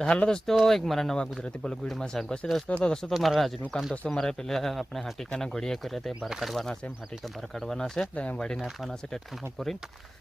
તો હાલો દોસ્તો, એક મારા નવા ગુજરાતી પલક વિડીયોમાં સ્વાગત છે દોસ્તો. તો દોસ્તો, તો મારા આજનું કામ દોસ્તો, મારે પહેલાં આપણે હાટીકાના ઘોડિયા કર્યા તે બહાર કાઢવાના છે હાટીકા બહાર કાઢવાના છે, તો એમ વાળી નાખવાના છે ટેટમાં પૂરીને.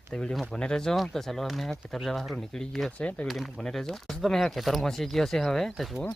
તો વિડીયોમાં બને રહેજો. તો ચાલો, અમે ખેતર જવા સારું નીકળી ગયો છે, તો વિડીયોમાં બને રહેજો. દોસ્તો, તમે ખેતર પહોંચી ગયો છે હવે, તો જુઓ.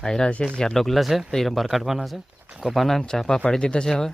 આયરા છે ચાર ડોગલા છે, તો એને બહાર કાઢવાના છે. કપાના ચાપા પાડી દીધા છે હવે.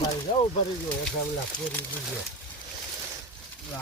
ઉભારી જાઓ ઉભારી ગયો ઓલા પૂરી દીધો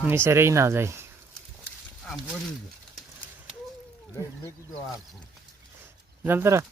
નીચે રહી ના જાય. આમ પૂરી ગયો. મૂકી દો આ જંતરા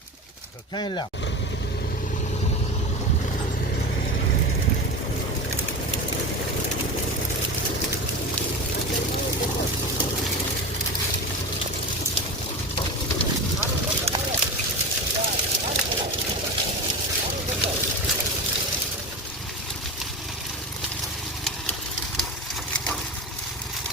તો ક્યાંય લાવ.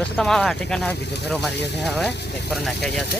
દોસ્તો, તમારા હાટીકાના બીજો ફેરો માર્યો છે હવે? એક પર નાખ્યા ગયા છે.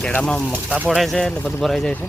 કેળામાં મગતા પડે છે, એટલે બધું ભરાઈ જાય છે.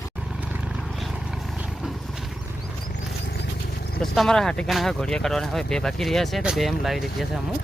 દોસ્તો, તમારા હાટીકાના હવે ઘોડિયા કાઢવાના હવે બે બાકી રહ્યા છે, તો બે એમ લાવી દીધી છે અમુક.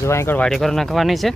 જો આગળ વાડી કરો નાખવાની છે.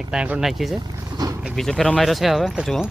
એક ત્યાં આગળ નાખી છે. એક બીજો ફેરો માર્યો છે હવે, તો જુઓ.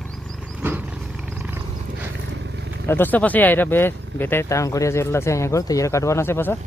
દોસ્તો, પછી આયરા બે બે, ત્રણ ત્રણ ઘોડિયા જેટલા છે અહીંયા આગળ, તો એ કાઢવાના છે પાછા.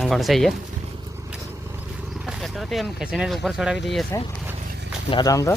આગળ છે ટ્રેક્ટરથી એમ ખેંચીને ઉપર ચડાવી દઈએ છે. દાદા આમ તો.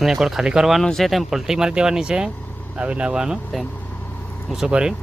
અને એકવાર ખાલી કરવાનું છે તેમ, પલટી મારી દેવાની છે. આવીને આવવાનું તેમ. ઊંચું કરી